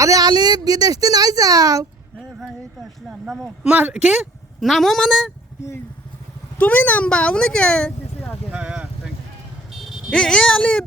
আরে আলিফ বিদেশ দিন আই যাও। কি? নামো মানে? তুমি নামবা উনি কে? হ্যাঁ, হ্যাঁ, এ আলিফ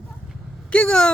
কি গো?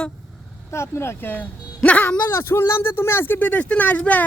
না আমরা শুনলাম যে তুমি আজকে বিদেশ দিন আসবে।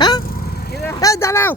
হ্যাঁ? দাঁড়াও।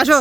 আসো।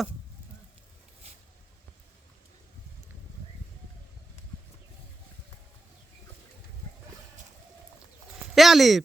আলিফ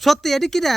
সত্যি এটি কিরা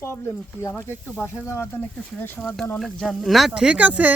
প্রবলেম কি? আমাকে একটু বাসায় যাওয়ার দেন একটু ফ্রেশ হওয়ার দেন অনেক জার্নি না ঠিক আছে।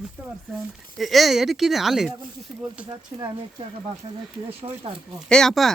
বুঝতে পারছেন? এ- এ এটি কিরে আমি আলিফ। এখন কিছু বলতে চাচ্ছি না আমি একটু আগে বাসায় যাই ফ্রেশ হই তারপর। এই আপা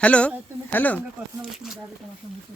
হ্যালো হ্যালো।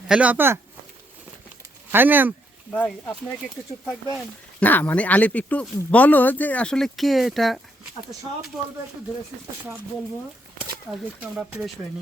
হ্যালো আপা। Hi ma'am. ভাই আপনারা কি একটু চুপ থাকবেন? না মানে আলিফ একটু বলো যে আসলে কে এটা? আচ্ছা সব বলব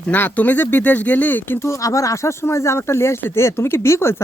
না তুমি যে বিদেশ গেলি কিন্তু আবার আসার সময় যে আরেকটা লিয়ে আসলি তুমি কি বিয়ে করেছ?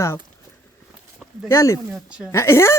হ্যাঁ, হ্যাঁ?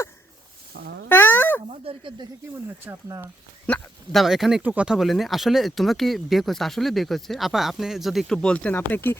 দাদা এখানে একটু কথা বলে নি। আসলে তোমরা কি বিয়ে করছ? আসলে বিয়ে করছে? আপা আপনি যদি একটু বলতেন আপনি কি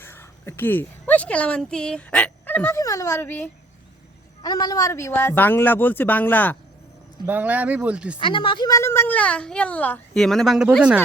কি? বাংলা বলছি বাংলা। বাংলায় আমি বলতেছি। আনা মাফি মালুম বাংলা ইয়াল্লাহ এ মানে বাংলা বোঝে না।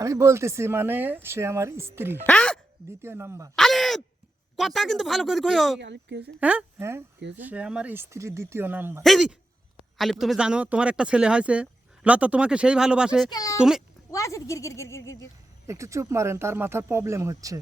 আমি বলতেছি মানে সে আমার স্ত্রী। হ্যাঁ? দ্বিতীয় নাম্বার। আরে কথা কিন্তু ভালো করে কইও। হ্যাঁ? হ্যাঁ? সে আমার স্ত্রী দ্বিতীয় নাম্বার। এই আলিফ তুমি জানো তোমার একটা ছেলে হয়েছে। লতা তোমাকে সেই ভালোবাসে। তুমি একটু চুপ মারেন তার মাথার প্রবলেম হচ্ছে।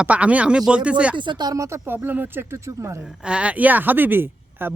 আপা আমি আমি বলতেছি তার মাথার প্রবলেম হচ্ছে একটু চুপ মারেন। ইয়া হাবিবি।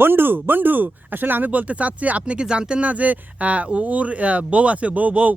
বন্ধু বন্ধু আসলে আমি বলতে চাচ্ছি আপনি কি জানতেন না যে ওর বউ আছে বউ বউ?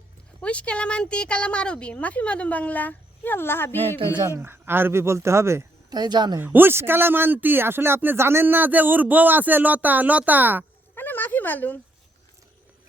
উইশ কালাম কালাম আরবি। মাফি মাদুম বাংলা। আল্লাহ হাবিবি। হ্যাঁ, আরবি বলতে হবে? তাই জানে। উইশ কালাম আনতি আসলে আপনি জানেন না যে ওর বউ আছে লতা লতা। মানে মাফি মালুম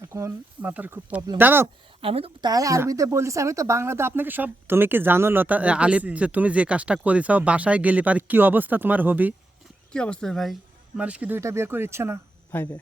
এখন মাথার খুব প্রবলেম দাঁড়াও। আমি তো তাই আরবিতে বলছিস আমি তো বাংলাতে আপনাকে সব তুমি কি জানো লতা আলিফ যে তুমি যে কাজটা করেছ বাসায় গেলে পারে কি অবস্থা তোমার হবি? কি অবস্থা ভাই? মানুষ কি দুইটা বিয়ে করে ইচ্ছে না? ভাইবে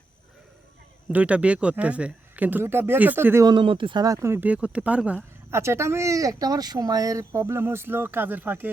দুইটা বিয়ে করতেছে হ্যাঁ? কিন্তু দুইটা বিয়ে স্ত্রী অনুমতি ছাড়া তুমি বিয়ে করতে পারবা? আচ্ছা এটা আমি একটা আমার সময়ের প্রবলেম হয়েছিল কাজের ফাঁকে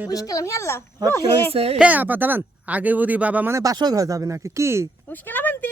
হ্যাঁ দাঁড়ান। আগে বুধি বাবা মানে বাসর ঘর যাবে নাকি? কি? মুশকিলাম আনতে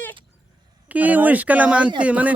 কি উস্কালা মানতে মানে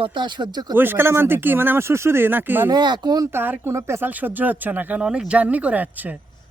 উস্কালা মানতি কি? মানে আমার শ্বশুরি নাকি? মানে এখন তার কোনো পেশাল সহ্য হচ্ছে না কারণ অনেক জার্নি করে যাচ্ছে।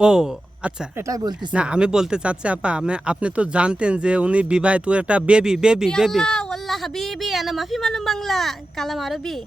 ও আচ্ছা। এটাই বলতেছি। না আমি বলতে চাচ্ছি আপা আপনি আপনি তো জানতেন যে উনি বিবাহিত একটা বেবি বেবি বেবি আল্লাহ হাবিবি انا মাফি মালুম বাংলা। কালাম আরবি।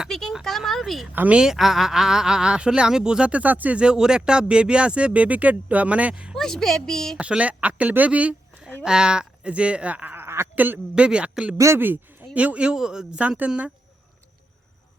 স্পিকিং কালাম আরবি। আমি আসলে আমি বোঝাতে চাচ্ছি যে ওর একটা বেবি আছে বেবিকে মানে ওস বেবি আসলে আক্কেল বেবি যে আক্কেল বেবি আক্কেল বেবি ইউ ইউ জানতেন না?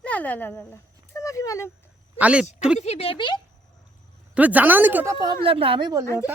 না না না না মাফি মালুম। আলিফ তুমি বেবি তুমি জানা নাকি ওটা প্রবলেম না আমি বলি ওটা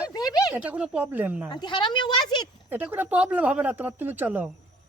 এটা কোনো প্রবলেম না আন্টি হারামি ওয়াজিদ এটা কোনো প্রবলেম হবে না তোমার তুমি চলো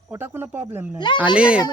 ওটা কোনো প্রবলেম না আলিফ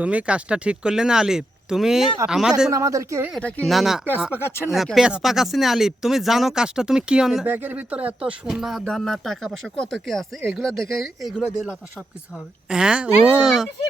তুমি কাজটা ঠিক করলে না আলিফ তুমি আমাদের আমাদেরকে এটা কি না না পেস পাকাচ্ছেন না পেস পাকাচ্ছেন না আলিফ তুমি জানো কাজটা তুমি কি অন ব্যাগের ভিতরে এত সোনা দানা টাকা পয়সা কত কি আছে এগুলো দেখে এগুলো দিয়ে লাতা সব কিছু হবে হ্যাঁ ও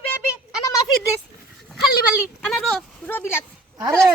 বেবি আনা মাফি দিস খালি বালি আনা রো রবিলাস আরে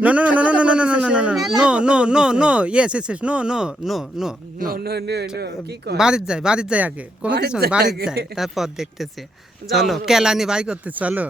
no no no no no no no no no no no no no yes yes no no no no no no no no বাদিত যায় বাদিত যায় আগে কোনো কিছু বাদিত যায় তারপর দেখতেছে চলো কেলানি বাই করতে চলো